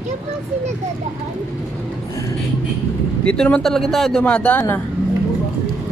Diyan pa sila dadaan. Dito naman talaga tayo dumadaan ah.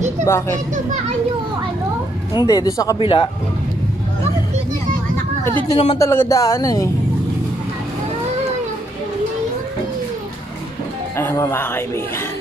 Ito Bakit? Ito ba yung ano? Hindi, doon sa kabila. Bakit dito tayo? Eh, dito naman talaga daan eh. Ayan ba mga kaibigan?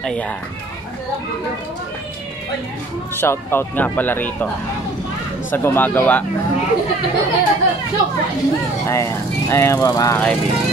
Ayan. Shout out nga pala rito sa gumagawa. Ayan. Ayan ba mga kaibigan?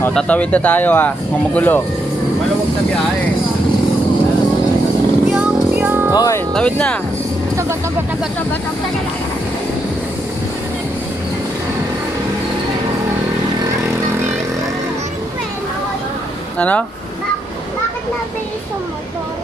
O, tatawid na tayo ha. Magulo. Maluwag sa biyahe. Okay, tawid na. Taga, taga, taga, taga, taga. Ano? Bak- Bakit mabilis yung motor?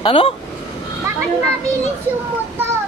Ano? Bakit mabilis yung motor?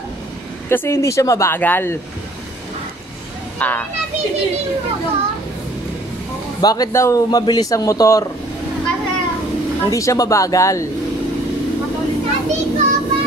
Kasi hindi siya mabagal. Ah, Mabilis yung motor? bakit daw mabilis ang motor? Kasi, Hindi siya mabagal. sabi ko ba,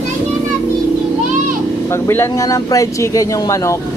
kanya nabibili. Pagbilan nga ng fried chicken yung manok.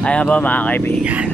Ayan ba mga kaibigan?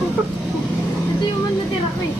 Ito yung man natira ko eh.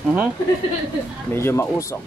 Mhm. Medyo mausok.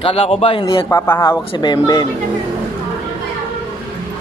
Kala ko ba hindi nagpapahawak si Bembem?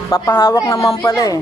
Papahawak naman pala eh.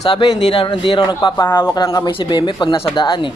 Sabi hindi na hindi raw nagpapahawak lang kami si Bembe pag nasa daan eh.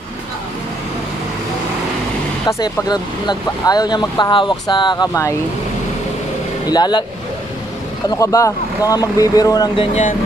Kasi pag nag, ayaw niya magpahawak sa kamay, ilalag ano ka ba? Ikaw nga magbibiro ng ganyan.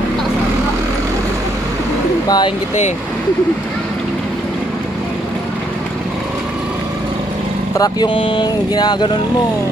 Paing kita eh. Truck yung ginaganon mo.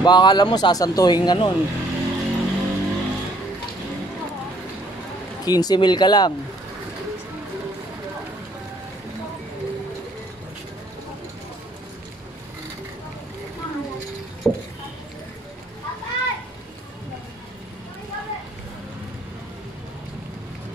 Baka alam mo, sasantuhin ka nun. 15 mil ka lang.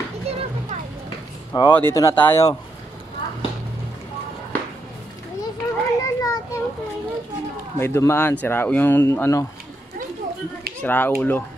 Dito na ba tayo? Oo, dito na tayo. May dumaan, sira yung ano, sira ulo.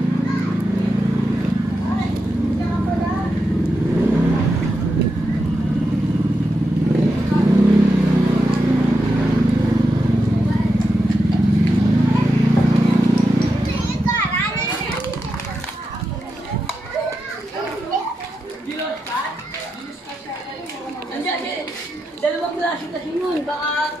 Dalawang klase kasi yun. Baka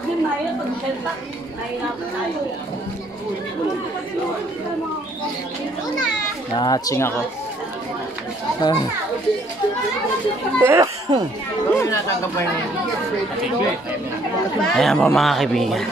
kasi mahirap pag salpa. Mahirapan tayo. Nahatsing ako. Ayan po mga kaibigan.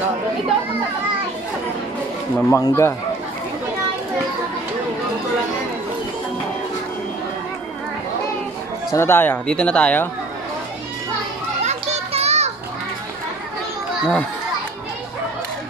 May mangga. Saan na tayo? Dito na tayo? Ah.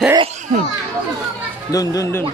dun, dun, dun.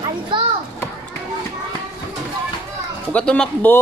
Huwag ka tumakbo.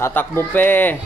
Tatakbo pe.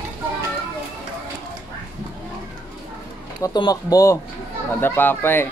Huwag ka tumakbo. Nadapa pa eh.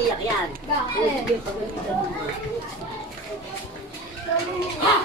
Iyak yan.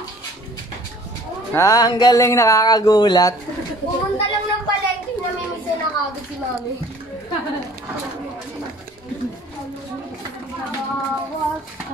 Ah, ang galing nakakagulat. Pumunta lang ng palengke na may misa na kagad si mami.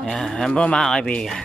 Ayan, ayan po mga kaibigan.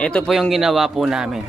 Ito po yung ginawa po namin.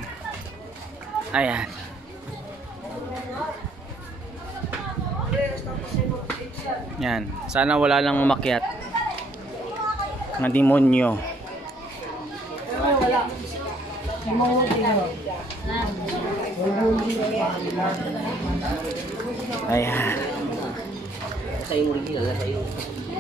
Ayan. Yan. Sana wala lang umakyat. na demonyo. Ayan.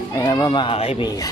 Ayan ba mga kaibigan?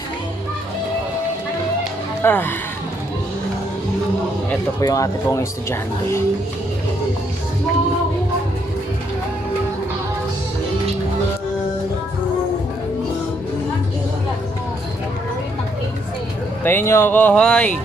Ah. Ito po yung ate pong estudyante. Tayo nyo ako, hoy!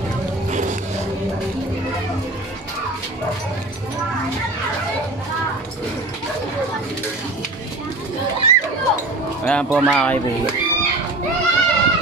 Ayan po mga kaibigan.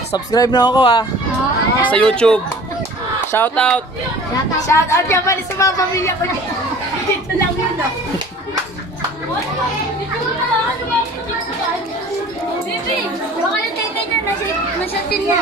Subscribe na ako ah. Sa YouTube. Shout out. Shout out yan pala sa mga pamilya ko dito. Dito lang yun ah. Bibi, baka yung tatay na nasa, nasa tin na.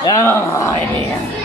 Ayan mga kaibigan.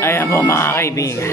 Ayan po mga kaibigan.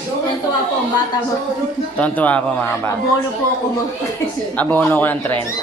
Tuntua po ang bata mo. Tontuwa po mga bata. Abono po ako mo. Abono ko ng 30.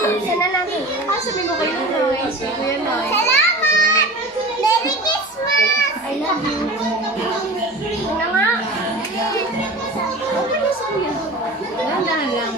Isa na natin. Ah, sabi mo kayo Noy. Salamat! Merry Christmas! I love you. Ano nga? Dahan lang.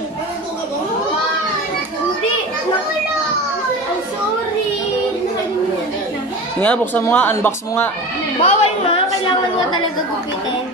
Nga, buksan mo nga, unbox mo nga. Bawal nga. Kailangan nga talaga gupitin.